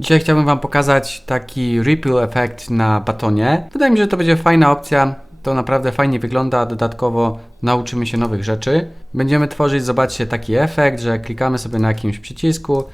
Dzisiaj chciałbym Wam pokazać taki ripple effect na batonie. Wydaje mi się, że to będzie fajna opcja. To naprawdę fajnie wygląda, dodatkowo nauczymy się nowych rzeczy. Będziemy tworzyć, zobaczcie, taki efekt, że klikamy sobie na jakimś przycisku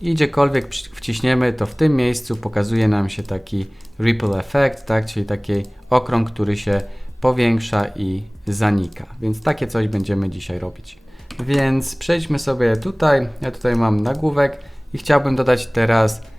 i gdziekolwiek wciśniemy, to w tym miejscu pokazuje nam się taki ripple effect, tak? czyli taki okrąg, który się powiększa i zanika. Więc takie coś będziemy dzisiaj robić. Więc przejdźmy sobie tutaj. Ja tutaj mam nagłówek i chciałbym dodać teraz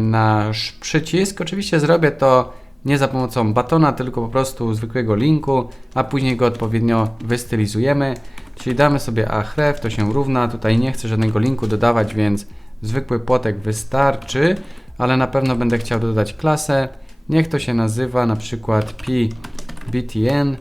nasz przycisk. Oczywiście zrobię to nie za pomocą batona, tylko po prostu zwykłego linku, a później go odpowiednio wystylizujemy. Czyli damy sobie ahref, to się równa. Tutaj nie chcę żadnego linku dodawać, więc zwykły płotek wystarczy, ale na pewno będę chciał dodać klasę. Niech to się nazywa na przykład pbtn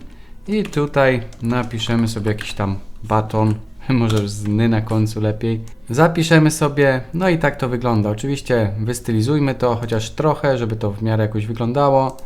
i tutaj napiszemy sobie jakiś tam baton, może z ny na końcu lepiej. Zapiszemy sobie, no i tak to wygląda. Oczywiście wystylizujmy to chociaż trochę, żeby to w miarę jakoś wyglądało.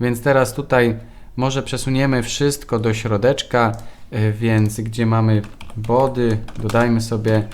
Więc teraz tutaj może przesuniemy wszystko do środeczka, y, więc gdzie mamy body, dodajmy sobie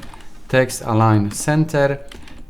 text align center.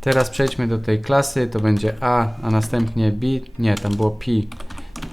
Teraz przejdźmy do tej klasy, to będzie A, a następnie B, nie, tam było P,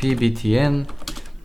PBTN.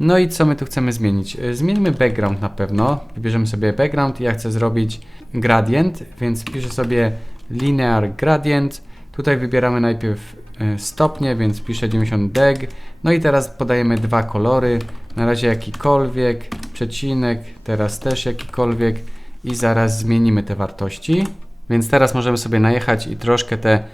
No i co my tu chcemy zmienić? Y, Zmieńmy background na pewno. Wybierzemy sobie background ja chcę zrobić gradient, więc piszę sobie linear gradient. Tutaj wybieramy najpierw y, stopnie, więc piszę 90 deg. No i teraz podajemy dwa kolory. Na razie jakikolwiek, przecinek, teraz też jakikolwiek i zaraz zmienimy te wartości. Więc teraz możemy sobie najechać i troszkę te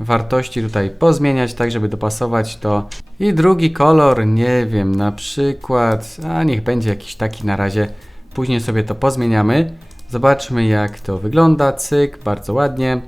wartości tutaj pozmieniać, tak żeby dopasować to. I drugi kolor, nie wiem, na przykład, a niech będzie jakiś taki na razie. Później sobie to pozmieniamy. Zobaczmy jak to wygląda. Cyk, bardzo ładnie.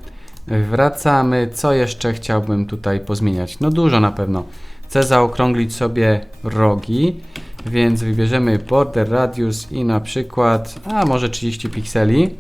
Wracamy. Co jeszcze chciałbym tutaj pozmieniać? No dużo na pewno. Chcę zaokrąglić sobie rogi, więc wybierzemy border radius i na przykład, a może 30 pikseli.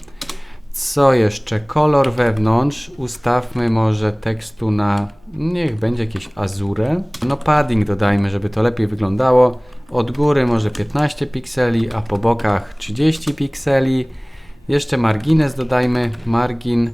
Co jeszcze? Kolor wewnątrz. Ustawmy może tekstu na. Niech będzie jakieś azure. No, padding dodajmy, żeby to lepiej wyglądało. Od góry może 15 pikseli, a po bokach 30 pikseli. Jeszcze margines dodajmy. Margin.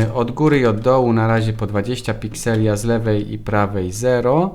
Yy, Od góry i od dołu na razie po 20 pikseli, a z lewej i prawej 0.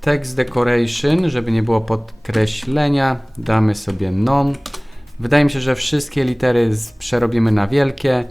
Text decoration, żeby nie było podkreślenia, damy sobie non. Wydaje mi się, że wszystkie litery przerobimy na wielkie,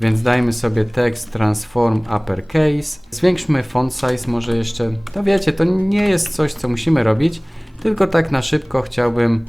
więc dajmy sobie text transform uppercase. Zwiększmy font size może jeszcze. To wiecie, to nie jest coś, co musimy robić, tylko tak na szybko chciałbym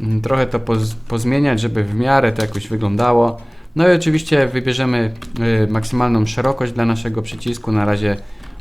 mm, trochę to poz, pozmieniać, żeby w miarę to jakoś wyglądało. No i oczywiście wybierzemy y, maksymalną szerokość dla naszego przycisku. Na razie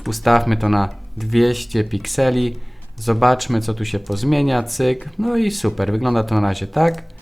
ustawmy to na 200 pikseli. Zobaczmy, co tu się pozmienia. Cyk. No i super. Wygląda to na razie tak.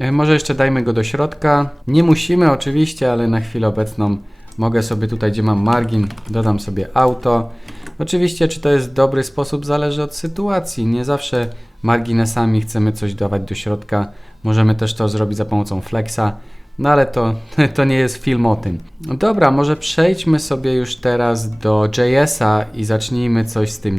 E, Może jeszcze dajmy go do środka. Nie musimy oczywiście, ale na chwilę obecną mogę sobie tutaj, gdzie mam margin, dodam sobie auto. Oczywiście, czy to jest dobry sposób, zależy od sytuacji. Nie zawsze marginesami chcemy coś dawać do środka. Możemy też to zrobić za pomocą flexa. No ale to, to nie jest film o tym. Dobra, może przejdźmy sobie już teraz do JS-a i zacznijmy coś z tym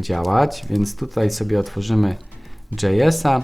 działać. Więc tutaj sobie otworzymy JS-a.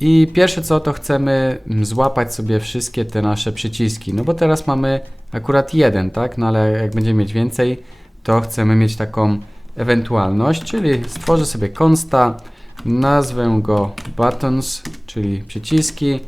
I pierwsze co to chcemy mm, złapać sobie wszystkie te nasze przyciski. No bo teraz mamy akurat jeden, tak? No ale jak będziemy mieć więcej, to chcemy mieć taką ewentualność, czyli stworzę sobie consta, nazwę go buttons, czyli przyciski.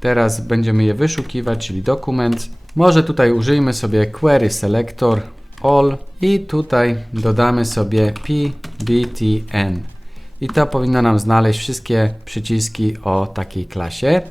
Teraz będziemy je wyszukiwać, czyli dokument. Może tutaj użyjmy sobie query selector all i tutaj dodamy sobie pbtn. I to powinno nam znaleźć wszystkie przyciski o takiej klasie.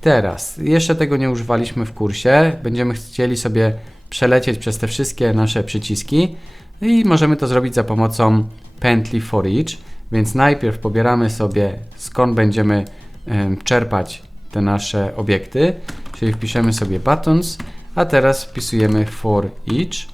Teraz, jeszcze tego nie używaliśmy w kursie. Będziemy chcieli sobie przelecieć przez te wszystkie nasze przyciski i możemy to zrobić za pomocą pętli for each. Więc najpierw pobieramy sobie skąd będziemy em, czerpać te nasze obiekty, czyli wpiszemy sobie buttons, a teraz wpisujemy for each.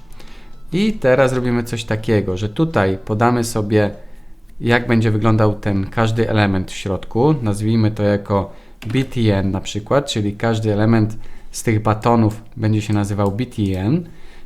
I teraz robimy coś takiego, że tutaj podamy sobie jak będzie wyglądał ten każdy element w środku. Nazwijmy to jako btn na przykład, czyli każdy element z tych batonów będzie się nazywał btn.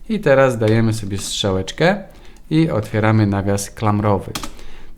I teraz dajemy sobie strzałeczkę i otwieramy nawias klamrowy.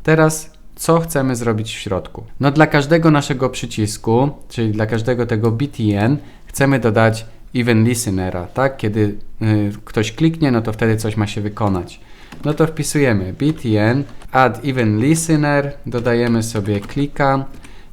Teraz co chcemy zrobić w środku? No dla każdego naszego przycisku, czyli dla każdego tego btn chcemy dodać even listenera, tak? Kiedy y, ktoś kliknie, no to wtedy coś ma się wykonać. No to wpisujemy btn add even listener, dodajemy sobie klika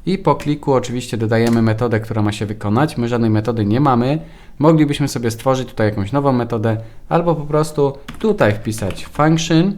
i po kliku oczywiście dodajemy metodę, która ma się wykonać. My żadnej metody nie mamy. Moglibyśmy sobie stworzyć tutaj jakąś nową metodę albo po prostu tutaj wpisać function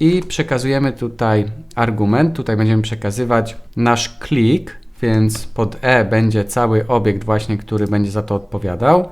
i przekazujemy tutaj argument. Tutaj będziemy przekazywać nasz klik, więc pod e będzie cały obiekt właśnie, który będzie za to odpowiadał.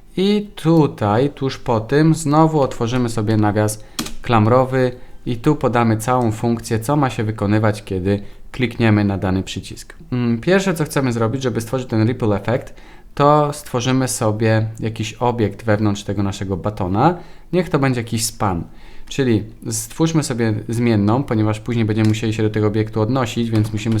I tutaj, tuż po tym, znowu otworzymy sobie nawias klamrowy i tu podamy całą funkcję, co ma się wykonywać, kiedy klikniemy na dany przycisk. Mm, Pierwsze, co chcemy zrobić, żeby stworzyć ten ripple effect, to stworzymy sobie jakiś obiekt wewnątrz tego naszego batona. Niech to będzie jakiś span. Czyli stwórzmy sobie zmienną, ponieważ później będziemy musieli się do tego obiektu odnosić, więc musimy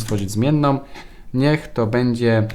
stworzyć zmienną. Niech to będzie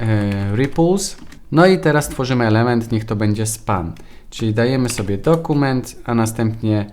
e, ripples. No i teraz tworzymy element, niech to będzie span. Czyli dajemy sobie dokument, a następnie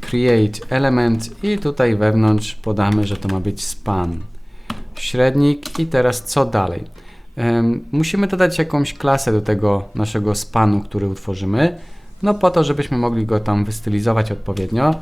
create element i tutaj wewnątrz podamy, że to ma być span. Średnik i teraz co dalej? Em, musimy dodać jakąś klasę do tego naszego spanu, który utworzymy. No po to, żebyśmy mogli go tam wystylizować odpowiednio.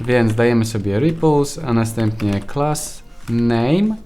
Więc dajemy sobie ripples, a następnie class name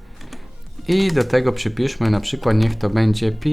i do tego przypiszmy na przykład niech to będzie p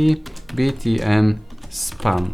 btn span.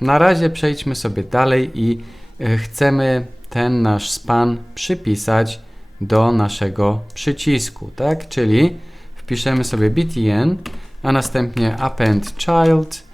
Na razie przejdźmy sobie dalej i e, chcemy ten nasz span przypisać do naszego przycisku, tak? Czyli wpiszemy sobie btn, a następnie append child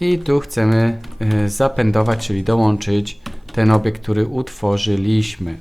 i tu chcemy y, zapędować, czyli dołączyć ten obiekt, który utworzyliśmy.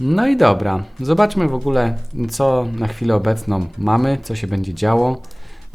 No i dobra, zobaczmy w ogóle, co na chwilę obecną mamy, co się będzie działo.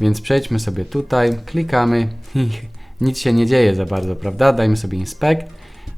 Więc przejdźmy sobie tutaj, klikamy i nic się nie dzieje za bardzo, prawda? Dajmy sobie inspect,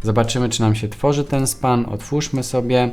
zobaczymy, czy nam się tworzy ten span, otwórzmy sobie,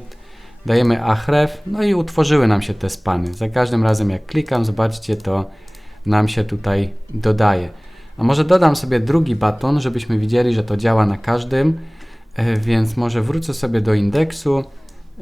dajemy ahref, no i utworzyły nam się te spany. Za każdym razem, jak klikam, zobaczcie, to nam się tutaj dodaje. A może dodam sobie drugi baton, żebyśmy widzieli, że to działa na każdym, E, więc może wrócę sobie do indeksu,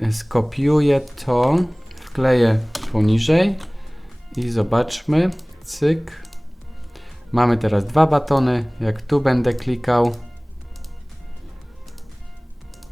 e, skopiuję to, wkleję poniżej i zobaczmy, cyk. Mamy teraz dwa batony, jak tu będę klikał,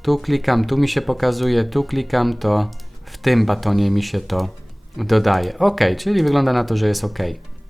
tu klikam, tu mi się pokazuje, tu klikam, to w tym batonie mi się to dodaje. OK, czyli wygląda na to, że jest OK.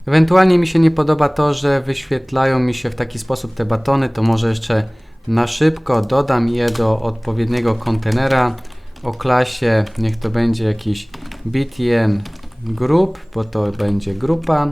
Ewentualnie mi się nie podoba to, że wyświetlają mi się w taki sposób te batony, to może jeszcze na szybko dodam je do odpowiedniego kontenera o klasie, niech to będzie jakiś btn group, bo to będzie grupa,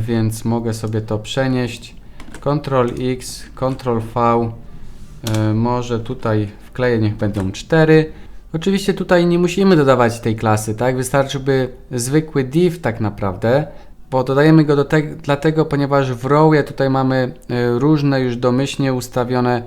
więc mogę sobie to przenieść. Ctrl X, Ctrl V, e, może tutaj wkleję, niech będą 4. Oczywiście tutaj nie musimy dodawać tej klasy, tak? Wystarczy by zwykły div tak naprawdę, bo dodajemy go do te, dlatego, ponieważ w rowie tutaj mamy y, różne już domyślnie ustawione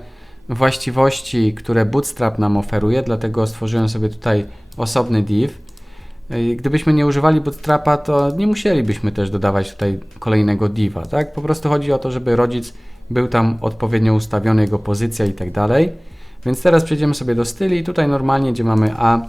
właściwości, które Bootstrap nam oferuje, dlatego stworzyłem sobie tutaj osobny div. Gdybyśmy nie używali Bootstrapa, to nie musielibyśmy też dodawać tutaj kolejnego diva, tak? Po prostu chodzi o to, żeby rodzic był tam odpowiednio ustawiony, jego pozycja i tak dalej. Więc teraz przejdziemy sobie do styli i tutaj normalnie, gdzie mamy A,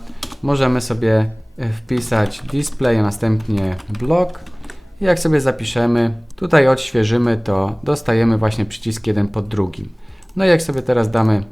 możemy sobie y, wpisać display, a następnie block. I jak sobie zapiszemy, tutaj odświeżymy, to dostajemy właśnie przycisk jeden pod drugim. No i jak sobie teraz damy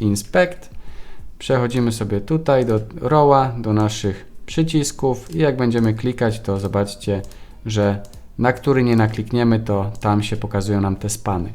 inspect, przechodzimy sobie tutaj do rowa, do naszych przycisków i jak będziemy klikać, to zobaczcie, że na który nie naklikniemy, to tam się pokazują nam te spany.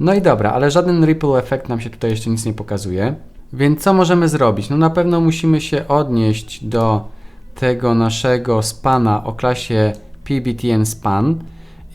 No i dobra, ale żaden ripple effect nam się tutaj jeszcze nic nie pokazuje. Więc co możemy zrobić? No na pewno musimy się odnieść do tego naszego spana o klasie PBTN span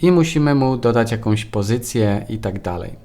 i musimy mu dodać jakąś pozycję i tak dalej.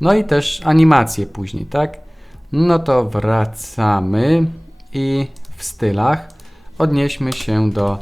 No i też animację później, tak? No to wracamy i w stylach odnieśmy się do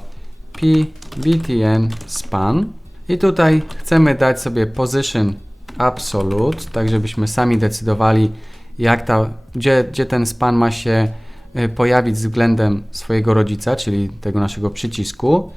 PBTN span. I tutaj chcemy dać sobie position absolute, tak żebyśmy sami decydowali jak ta, gdzie, gdzie ten span ma się y, pojawić względem swojego rodzica, czyli tego naszego przycisku.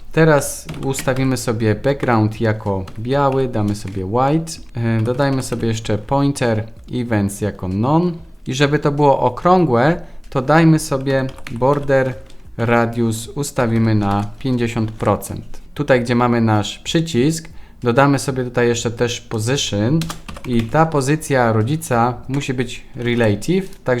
Teraz ustawimy sobie background jako biały, damy sobie white, e, dodajmy sobie jeszcze pointer events jako none i żeby to było okrągłe, to dajmy sobie border radius ustawimy na 50%. Tutaj, gdzie mamy nasz przycisk, dodamy sobie tutaj jeszcze też position i ta pozycja rodzica musi być relative, tak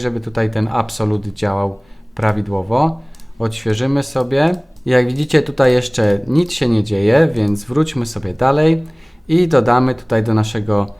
żeby tutaj ten absolute działał prawidłowo. Odświeżymy sobie. Jak widzicie tutaj jeszcze nic się nie dzieje, więc wróćmy sobie dalej i dodamy tutaj do naszego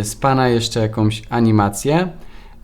y, spana jeszcze jakąś animację.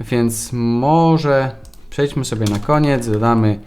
Więc może przejdźmy sobie na koniec, dodamy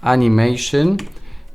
animation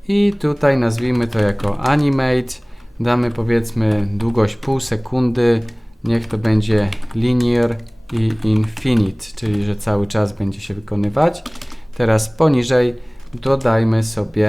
i tutaj nazwijmy to jako animate. Damy powiedzmy długość pół sekundy, niech to będzie linear i infinite, czyli że cały czas będzie się wykonywać. Teraz poniżej dodajmy sobie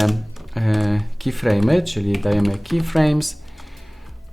e, keyframe'y, czyli dajemy keyframes.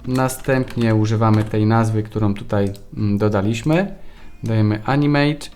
Następnie używamy tej nazwy, którą tutaj mm, dodaliśmy. Dajemy animate.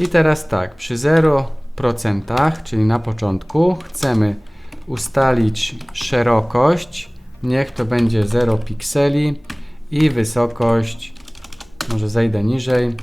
I teraz tak, przy 0%, czyli na początku, chcemy ustalić szerokość. Niech to będzie 0 pikseli i wysokość, może zejdę niżej.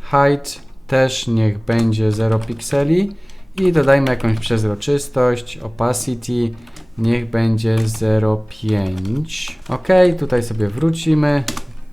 Height też niech będzie 0 pikseli i dodajmy jakąś przezroczystość, opacity, niech będzie 0,5. Ok, tutaj sobie wrócimy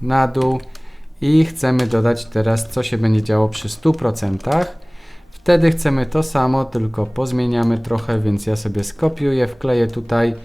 na dół i chcemy dodać teraz, co się będzie działo przy 100%. Wtedy chcemy to samo, tylko pozmieniamy trochę, więc ja sobie skopiuję, wkleję tutaj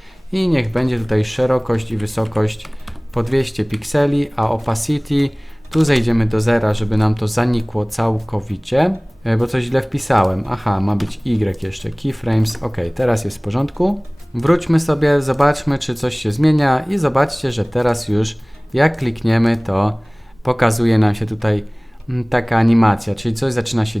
i niech będzie tutaj szerokość i wysokość po 200 pikseli, a opacity tu zejdziemy do zera, żeby nam to zanikło całkowicie, e, bo coś źle wpisałem. Aha, ma być Y jeszcze, keyframes, ok, teraz jest w porządku. Wróćmy sobie, zobaczmy, czy coś się zmienia i zobaczcie, że teraz już jak klikniemy, to pokazuje nam się tutaj mm, taka animacja, czyli coś zaczyna się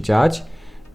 dziać.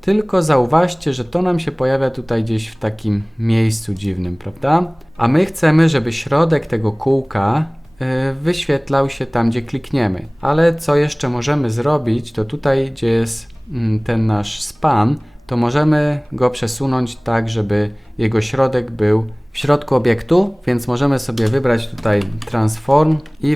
Tylko zauważcie, że to nam się pojawia tutaj gdzieś w takim miejscu dziwnym, prawda? A my chcemy, żeby środek tego kółka Y, wyświetlał się tam, gdzie klikniemy. Ale co jeszcze możemy zrobić, to tutaj, gdzie jest mm, ten nasz span, to możemy go przesunąć tak, żeby jego środek był w środku obiektu, więc możemy sobie wybrać tutaj transform i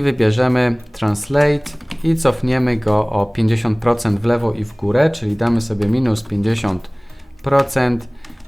wybierzemy translate i cofniemy go o 50% w lewo i w górę, czyli damy sobie minus 50%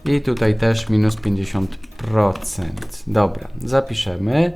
i tutaj też minus 50%. Dobra, zapiszemy.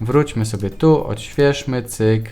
Wróćmy sobie tu, odświeżmy, cyk.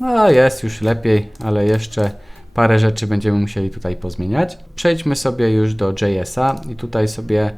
No jest już lepiej, ale jeszcze parę rzeczy będziemy musieli tutaj pozmieniać. Przejdźmy sobie już do JS-a i tutaj sobie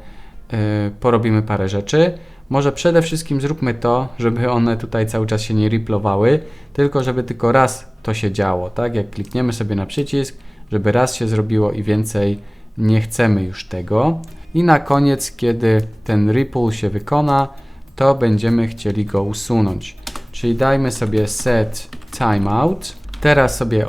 yy, porobimy parę rzeczy. Może przede wszystkim zróbmy to, żeby one tutaj cały czas się nie riplowały, tylko żeby tylko raz to się działo, tak? Jak klikniemy sobie na przycisk, żeby raz się zrobiło i więcej nie chcemy już tego. I na koniec, kiedy ten ripple się wykona, to będziemy chcieli go usunąć. Czyli dajmy sobie set timeout. Teraz sobie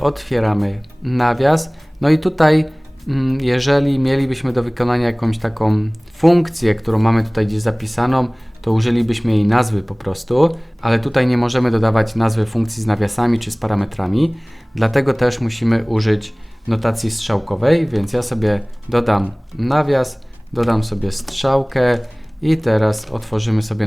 otwieramy nawias. No i tutaj, mm, jeżeli mielibyśmy do wykonania jakąś taką funkcję, którą mamy tutaj gdzieś zapisaną, to użylibyśmy jej nazwy po prostu, ale tutaj nie możemy dodawać nazwy funkcji z nawiasami czy z parametrami, dlatego też musimy użyć notacji strzałkowej, więc ja sobie dodam nawias, dodam sobie strzałkę, i teraz otworzymy sobie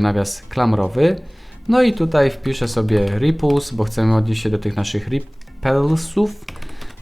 nawias klamrowy. No i tutaj wpiszę sobie ripples, bo chcemy odnieść się do tych naszych ripplesów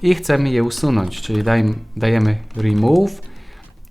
i chcemy je usunąć, czyli daj, dajemy remove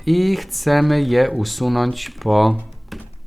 i chcemy je usunąć po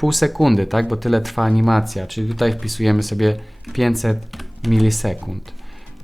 pół sekundy, tak, bo tyle trwa animacja, czyli tutaj wpisujemy sobie 500 milisekund.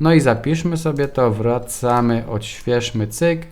No i zapiszmy sobie to, wracamy, odświeżmy cyk,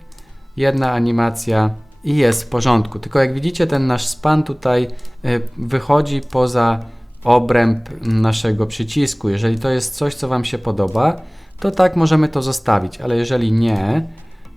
jedna animacja i jest w porządku. Tylko jak widzicie, ten nasz span tutaj y, wychodzi poza obręb naszego przycisku. Jeżeli to jest coś, co Wam się podoba, to tak możemy to zostawić, ale jeżeli nie,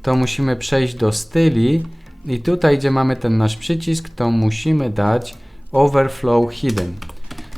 to musimy przejść do styli i tutaj, gdzie mamy ten nasz przycisk, to musimy dać overflow hidden.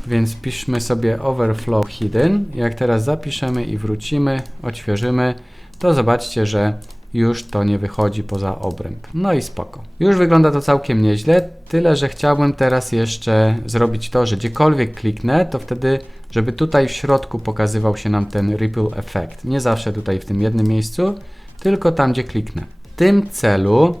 Więc piszmy sobie overflow hidden. Jak teraz zapiszemy i wrócimy, odświeżymy, to zobaczcie, że już to nie wychodzi poza obręb. No i spoko. Już wygląda to całkiem nieźle, tyle że chciałbym teraz jeszcze zrobić to, że gdziekolwiek kliknę, to wtedy, żeby tutaj w środku pokazywał się nam ten ripple effect. Nie zawsze tutaj w tym jednym miejscu, tylko tam, gdzie kliknę. W tym celu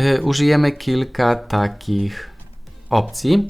y, użyjemy kilka takich opcji.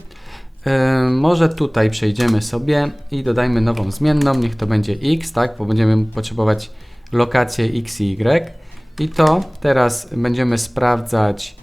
Y, może tutaj przejdziemy sobie i dodajmy nową zmienną, niech to będzie x, tak, bo będziemy potrzebować lokację x i y. I to teraz będziemy sprawdzać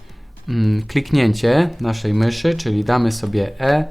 mm, kliknięcie naszej myszy, czyli damy sobie E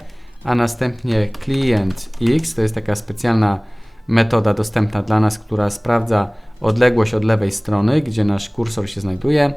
a następnie client x, to jest taka specjalna metoda dostępna dla nas, która sprawdza odległość od lewej strony, gdzie nasz kursor się znajduje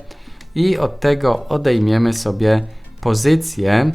i od tego odejmiemy sobie pozycję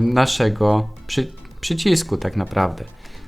naszego przy, przycisku tak naprawdę.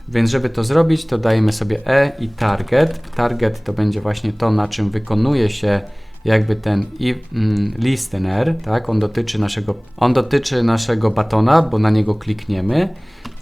Więc żeby to zrobić, to dajemy sobie E i target. Target to będzie właśnie to, na czym wykonuje się jakby ten mm, listener, tak? On dotyczy naszego, on dotyczy naszego batona, bo na niego klikniemy.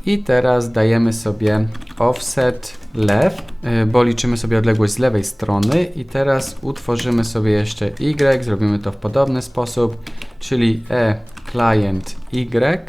I teraz dajemy sobie offset left, y, bo liczymy sobie odległość z lewej strony i teraz utworzymy sobie jeszcze Y, zrobimy to w podobny sposób, czyli E client Y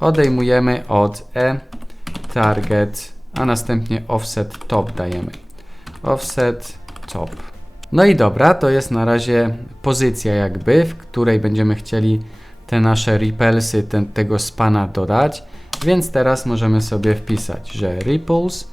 odejmujemy od E target, a następnie offset top dajemy. Offset top. No i dobra, to jest na razie pozycja jakby, w której będziemy chcieli te nasze repelsy, ten, tego spana dodać. Więc teraz możemy sobie wpisać, że ripples,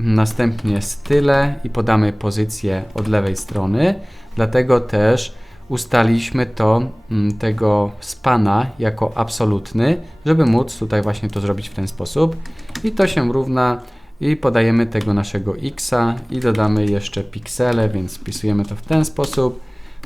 następnie style i podamy pozycję od lewej strony. Dlatego też ustaliśmy to mm, tego spana jako absolutny, żeby móc tutaj właśnie to zrobić w ten sposób. I to się równa i podajemy tego naszego x i dodamy jeszcze piksele, więc wpisujemy to w ten sposób.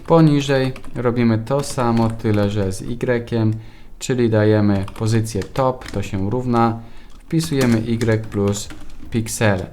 Poniżej robimy to samo, tyle że z y, czyli dajemy pozycję top, to się równa, wpisujemy y plus piksele.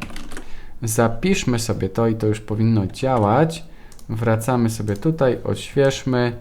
Zapiszmy sobie to i to już powinno działać. Wracamy sobie tutaj, odświeżmy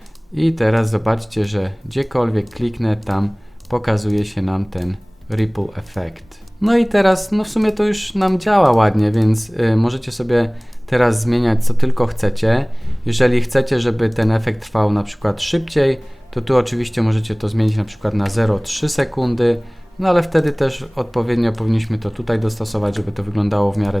i teraz zobaczcie, że gdziekolwiek kliknę, tam pokazuje się nam ten ripple effect. No i teraz, no w sumie to już nam działa ładnie, więc y, możecie sobie teraz zmieniać co tylko chcecie. Jeżeli chcecie, żeby ten efekt trwał na przykład szybciej, to tu oczywiście możecie to zmienić na przykład na 0,3 sekundy, no ale wtedy też odpowiednio powinniśmy to tutaj dostosować, żeby to wyglądało w miarę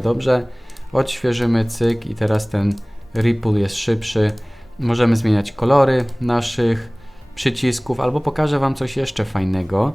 dobrze. Odświeżymy cyk i teraz ten ripple jest szybszy. Możemy zmieniać kolory naszych przycisków albo pokażę Wam coś jeszcze fajnego.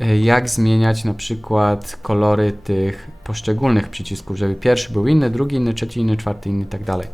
E, jak zmieniać na przykład kolory tych poszczególnych przycisków, żeby pierwszy był inny, drugi inny, trzeci inny, czwarty inny i tak dalej.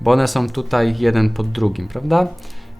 Bo one są tutaj jeden pod drugim, prawda?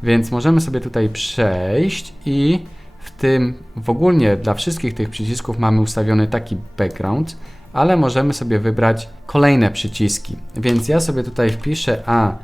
Więc możemy sobie tutaj przejść i w tym w ogólnie dla wszystkich tych przycisków mamy ustawiony taki background, ale możemy sobie wybrać kolejne przyciski. Więc ja sobie tutaj wpiszę a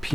p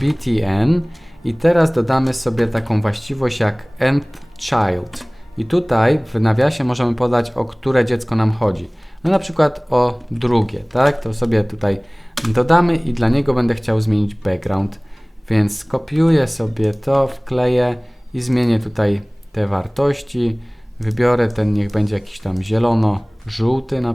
btn i teraz dodamy sobie taką właściwość jak end child. I tutaj w nawiasie możemy podać, o które dziecko nam chodzi. No na przykład o drugie, tak? To sobie tutaj dodamy i dla niego będę chciał zmienić background. Więc skopiuję sobie to, wkleję i zmienię tutaj te wartości. Wybiorę ten, niech będzie jakiś tam zielono-żółty na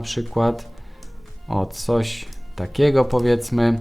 przykład. O coś takiego powiedzmy.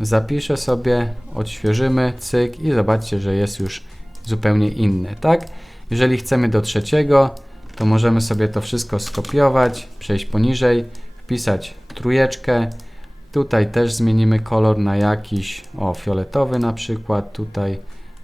Zapiszę sobie, odświeżymy, cyk i zobaczcie, że jest już zupełnie inny, tak? Jeżeli chcemy do trzeciego, to możemy sobie to wszystko skopiować, przejść poniżej, wpisać trójeczkę. Tutaj też zmienimy kolor na jakiś, o fioletowy na przykład. Tutaj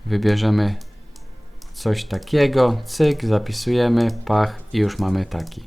wybierzemy coś takiego, cyk, zapisujemy, pach i już mamy taki.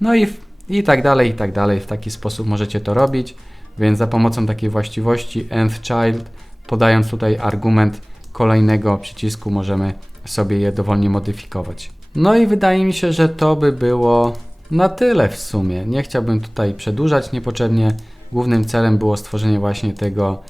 No i, i tak dalej, i tak dalej. W taki sposób możecie to robić, więc za pomocą takiej właściwości env child, podając tutaj argument kolejnego przycisku, możemy sobie je dowolnie modyfikować. No i wydaje mi się, że to by było na tyle w sumie. Nie chciałbym tutaj przedłużać niepotrzebnie. Głównym celem było stworzenie właśnie tego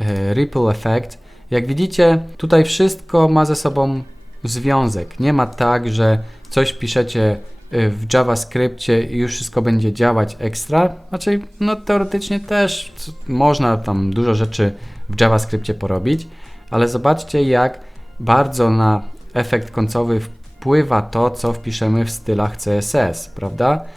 e, ripple effect. Jak widzicie, tutaj wszystko ma ze sobą związek. Nie ma tak, że coś piszecie e, w JavaScriptie i już wszystko będzie działać ekstra. Znaczy, no teoretycznie też można tam dużo rzeczy w JavaScriptie porobić, ale zobaczcie jak bardzo na efekt końcowy wpływa to, co wpiszemy w stylach CSS, prawda?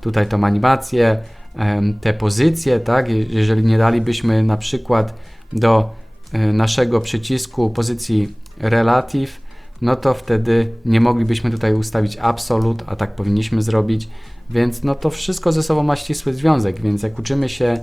Tutaj tą animację, te pozycje, tak? Jeżeli nie dalibyśmy na przykład do e, naszego przycisku pozycji relative, no to wtedy nie moglibyśmy tutaj ustawić absolute, a tak powinniśmy zrobić, więc no to wszystko ze sobą ma ścisły związek, więc jak uczymy się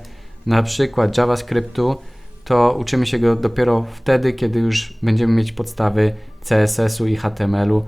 na przykład JavaScriptu, to uczymy się go dopiero wtedy, kiedy już będziemy mieć podstawy CSS-u i HTML-u,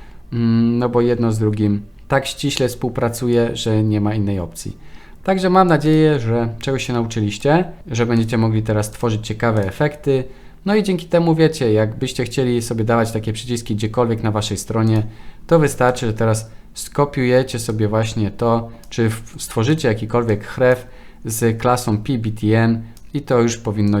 mm, no bo jedno z drugim tak ściśle współpracuje, że nie ma innej opcji. Także mam nadzieję, że czegoś się nauczyliście, że będziecie mogli teraz tworzyć ciekawe efekty. No i dzięki temu wiecie, jakbyście chcieli sobie dawać takie przyciski gdziekolwiek na waszej stronie, to wystarczy, że teraz skopiujecie sobie właśnie to, czy stworzycie jakikolwiek href z klasą pbtn i to już powinno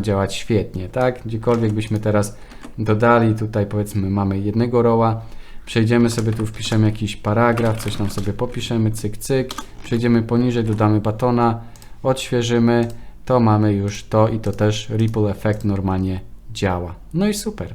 działać świetnie, tak? Gdziekolwiek byśmy teraz dodali, tutaj powiedzmy mamy jednego roła, przejdziemy sobie tu, wpiszemy jakiś paragraf, coś tam sobie popiszemy, cyk, cyk, przejdziemy poniżej, dodamy batona, odświeżymy, to mamy już to i to też ripple effect normalnie działa. No i super.